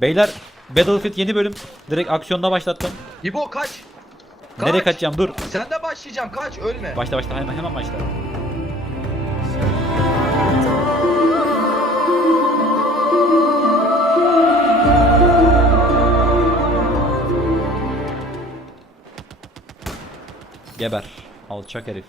Beyler Battlefield yeni bölüm. Direkt aksiyonda başlattım. İbo kaç. Nereye kaçacağım? Dur. Sen de başlayacağım kaç ölme. Başla başla hemen hemen başla. Geber. Alçak herif.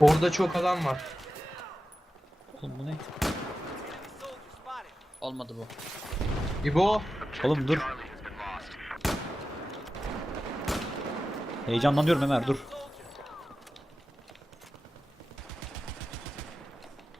Orada çok adam var. Oğlum bu ne? Olmadı bu. İbo Oğlum dur. Heyecanlanıyorum Ömer dur.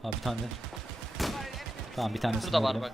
Abi bir tane. Tamam bir tanesi. Şurada var bak.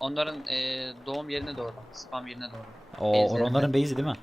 Onların eee, doğum yerine doğru. Spam yerine doğru. O Base'lerinde. onların base'i değil mi?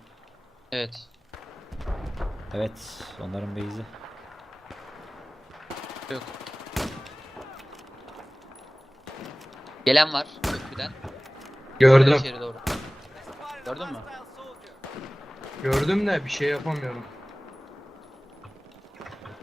Evet. Evet, onların base'i. Yok. Gelen var köprüden. gördüm. İçeri doğru. Gördün mü? Gördüm de bir şey yapamıyorum.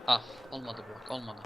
Ah olmadı bu. Olmadı.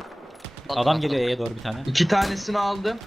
Adam geliyor E'ye doğru bir tane. İki tanesini aldım.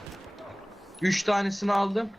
Üç tanesini aldım.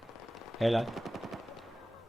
Helal.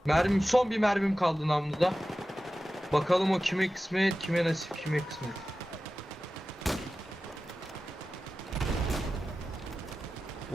Mermim son bir mermim kaldı namluda. Bakalım o kime kısmet, kime nasip, kime kısmet.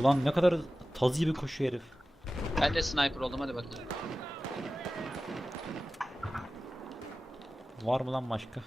Ulan ne kadar taz gibi koşuyor herif. Ben de sniper oldum hadi bakayım. Var mı lan başka?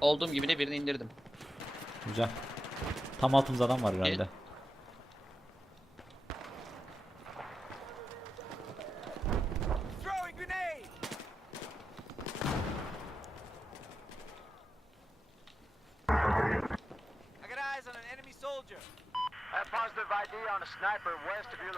Olduğum gibi de birini indirdim. Güzel. Tam altımızda adam var herhalde.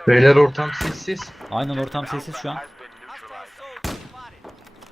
Beyler ortam sessiz. Aynen ortam sessiz şu an.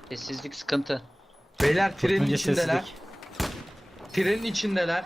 Sessizlik sıkıntı. Beyler trenin Fırtınca içindeler. sessizlik. Trenin içindeler.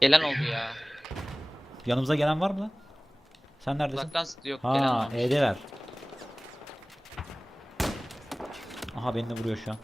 Gelen oldu ya. Yanımıza gelen var mı lan? Sen neredesin? Uzaktan sıktı yok gelen Ha, olmamış. E'deler. Aha beni de vuruyor şu an.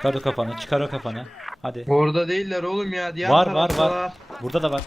Çıkar o kafanı, çıkar o kafanı. Hadi. Orada değiller oğlum ya. Diğer Var var var. taraftalar. Burada da var.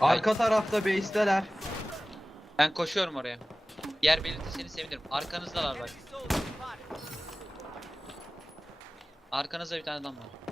Arka tarafta base'deler. Ben koşuyorum oraya. Yer belirtirseni sevinirim. Arkanızdalar bak. Arkanızda bir tane adam var.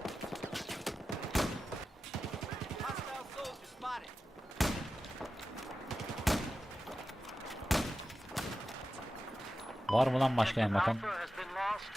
Var mı lan başka yan bakan? Alpha has been lost.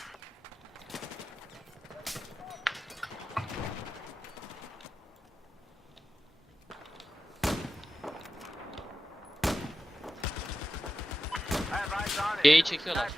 I have eyes on it. G'yi çekiyorlar.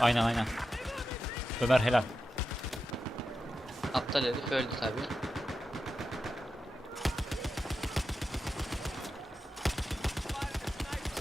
Aynen aynen. Ömer helal. Aptal herif öldü tabi.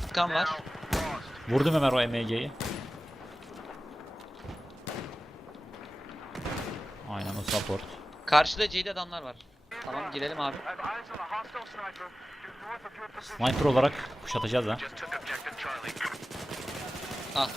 Sıkan var. Vurdum Ömer o MG'yi. Aynen o support. Karşıda C'de adamlar var. Tamam girelim abi. Sniper olarak kuşatacağız ha. Ah.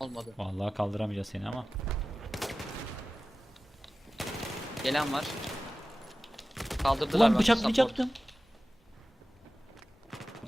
Olmadı. Vallahi kaldıramayacağız seni ama. Gelen var. Kaldırdılar Ulan bak, bıçaklayacaktım.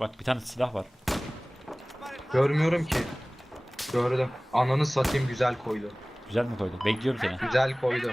Bak bir tane silah var. Görmüyorum ki. Gördüm. Ananı satayım güzel koydu. Güzel mi koydu? Bekliyorum seni. Güzel koydu.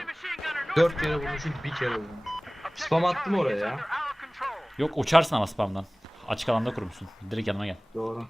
Dört kere vurmuşum bir kere vurmuş. Spam attım oraya ya. Yok uçarsın ama spamdan. Açık alanda kurmuşsun. Direkt yanıma gel. Doğru.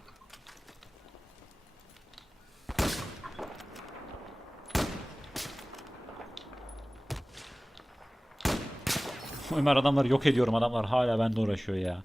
Ömer adamları yok ediyorum. Adamlar hala bende uğraşıyor ya.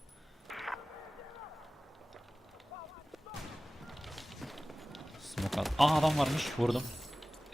Smoke at. Aa adam varmış. Vurdum.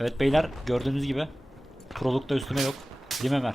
Evet beyler gördüğünüz gibi. Prolukta üstüme yok. Değil mi Ömer?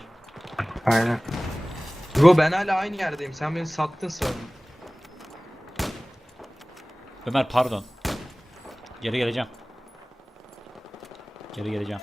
Aynen. Bro ben hala aynı yerdeyim. Sen beni sattın sanırım. Ömer pardon. Geri geleceğim. Geri geleceğim.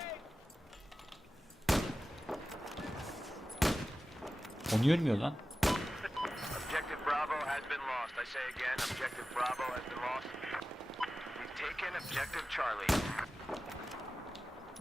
O niye ölmüyor lan?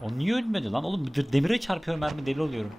O niye ölmedi lan? Oğlum demire çarpıyor mermi deli oluyorum.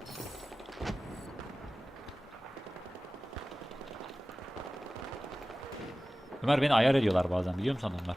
Ömer beni ayar ediyorlar bazen biliyor musun onlar?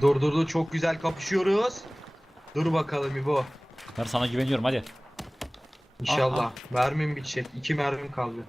Dur dur dur çok güzel kapışıyoruz. Dur bakalım İbo. Ömer sana güveniyorum hadi. İnşallah. Aha. Mermim bitecek. İki mermim kaldı.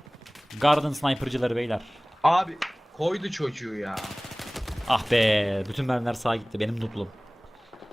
Garden sniper'cıları beyler. Abi koydu çocuğu ya. Ah be bütün mermiler sağa gitti benim nooblum.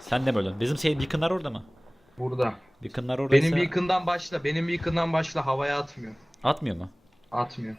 Sen de böyle. Bizim şey beaconlar orada mı? Burada. Beaconlar orada Benim beacon'dan başla. Benim beacon'dan başla. Havaya atmıyor. Atmıyor mu? Atmıyor.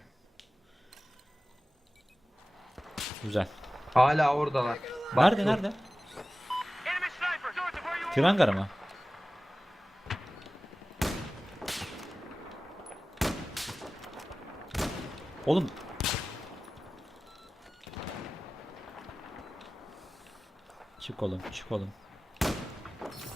Güzel. Hala oradalar. Bak nerede dur. nerede? Garı mı? Oğlum. Çık oğlum, çık oğlum.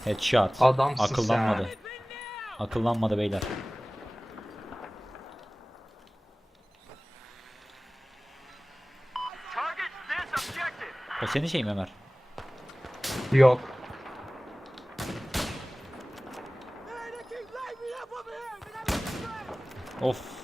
Headshot. Adamsın Akıllanmadı. sen. Akıllanmadı beyler. O senin şey mi Ömer? Yok. Of.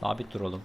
Sabit dur oğlum.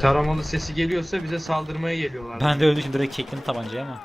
Taramalı sesi geliyorsa bize saldırmaya geliyorlar. Ben de öldü şimdi direkt çektim tabancayı ama.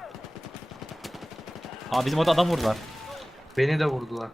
Aa bizim orada adam vurdular. Beni de vurdular.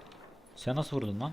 Sen nasıl vurdun lan?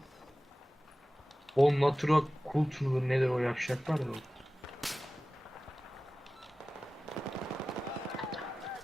O Natura Kult mudur nedir o yapacaklar ya.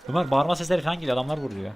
Ömer bağırma sesleri falan geliyor adamlar vuruyor.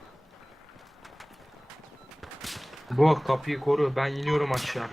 Bu kapıyı koru. Ben iniyorum aşağı.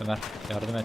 Ömer yardım et.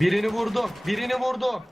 Birini vurdum. Birini vurdum.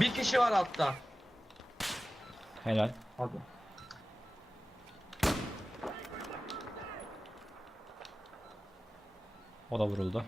Bir kişi var altta. Helal. Hadi. O da vuruldu.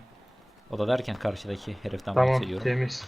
O da derken karşıdaki heriften Tamam bahsediyorum. temiz.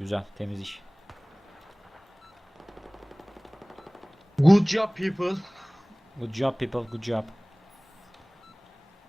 Güzel temiz iş. Good job people. Good job people good job.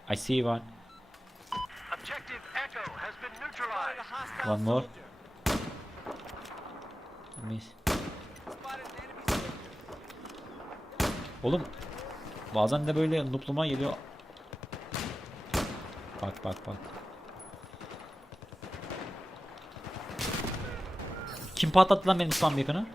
I see one. Objective Echo has been neutralized. One more. Miss. Oğlum bazen de böyle nupluma geliyor. Bak bak bak. Kim patlattı lan benim spam yakını?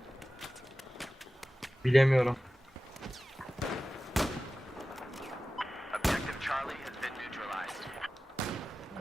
Bilemiyorum.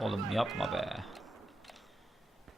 Oğlum yapma be.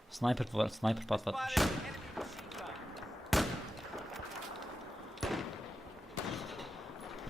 Sniper var, sniper patlatmış.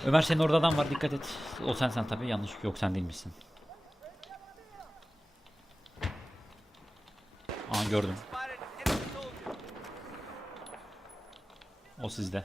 Ömer senin orada adam var dikkat et. O sen sen tabii yanlış yok sen değilmişsin. Aa gördüm. O sizde.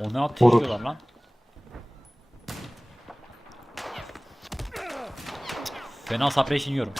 O ne ateş Vurur. ediyorlar lan? Fena suppression yiyorum.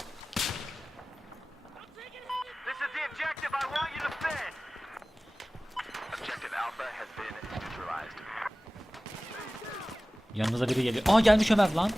Yanınıza biri geliyor. Aa gelmiş Ömer lan.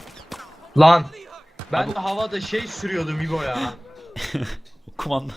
Lan. Ben Abi- de havada şey sürüyordum İbo ya. Kumanda.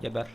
Geber.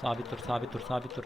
Sabit dur, sabit dur, sabit dur.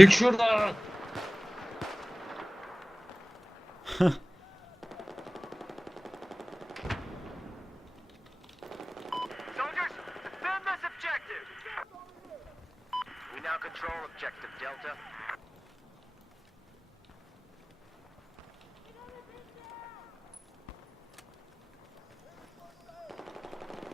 Çık şuradan.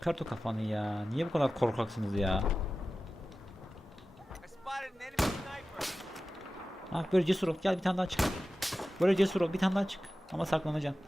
Çıkart o kafanı ya. Niye bu kadar korkaksınız ya? Ha böyle cesur ol. Gel bir tane daha çık. Böyle cesur ol. Bir tane daha çık. Ama saklanacaksın.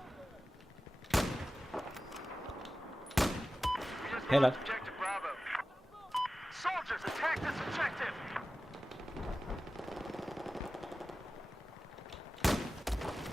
Helal.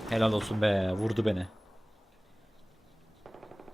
Helal olsun be. Vurdu beni.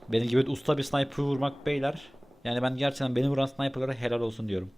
Benim gibi usta bir sniper vurmak beyler. Yani ben gerçekten beni vuran sniperlara helal olsun diyorum.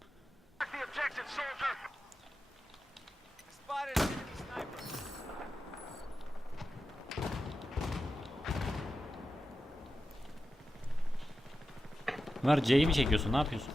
Ömer C'yi mi çekiyorsun? Ne yapıyorsun?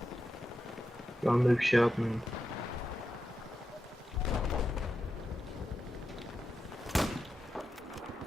Ben de bir şey yapmıyorum.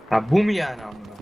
Ha bu mu yani amına?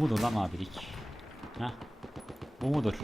Bu mudur lan abilik? Heh. Bu mudur?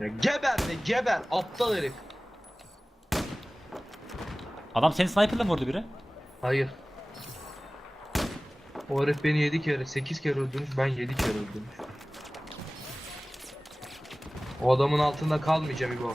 Ya geber de geber aptal herif. Adam seni sniperla mı vurdu biri? Hayır. O herif beni 7 kere 8 kere öldürmüş ben 7 kere öldürmüş. O adamın altında kalmayacağım İbo.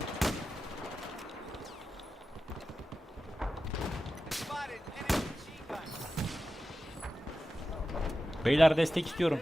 Beyler destek istiyorum.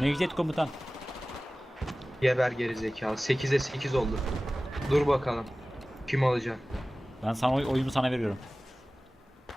Necdet komutan. Geber geri zekalı. 8'e 8 oldu. Dur bakalım. Kim alacak? Ben sana oy- oyumu sana veriyorum.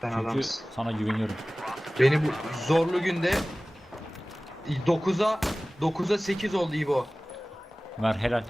Ben Çünkü adamsın. sana güveniyorum. Beni bu zorlu günde 9'a 9'a 8 oldu İbo. Ömer helal.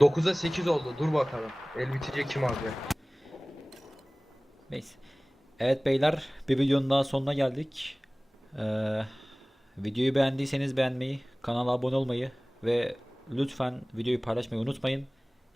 9'a 8 oldu. Dur bakalım. El bitecek kim alacak? Neyse. Evet beyler bir videonun daha sonuna geldik. Ee, videoyu beğendiyseniz beğenmeyi, kanala abone olmayı ve lütfen videoyu paylaşmayı unutmayın.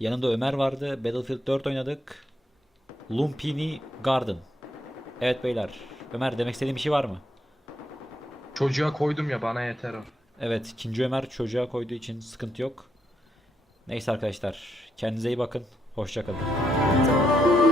Yanında Ömer vardı. Battlefield 4 oynadık. Lumpini Garden. Evet beyler. Ömer demek istediğin bir şey var mı? Çocuğa koydum ya bana yeter o. Evet ikinci Ömer çocuğa koyduğu için sıkıntı yok. Neyse arkadaşlar kendinize iyi bakın. Hoşçakalın.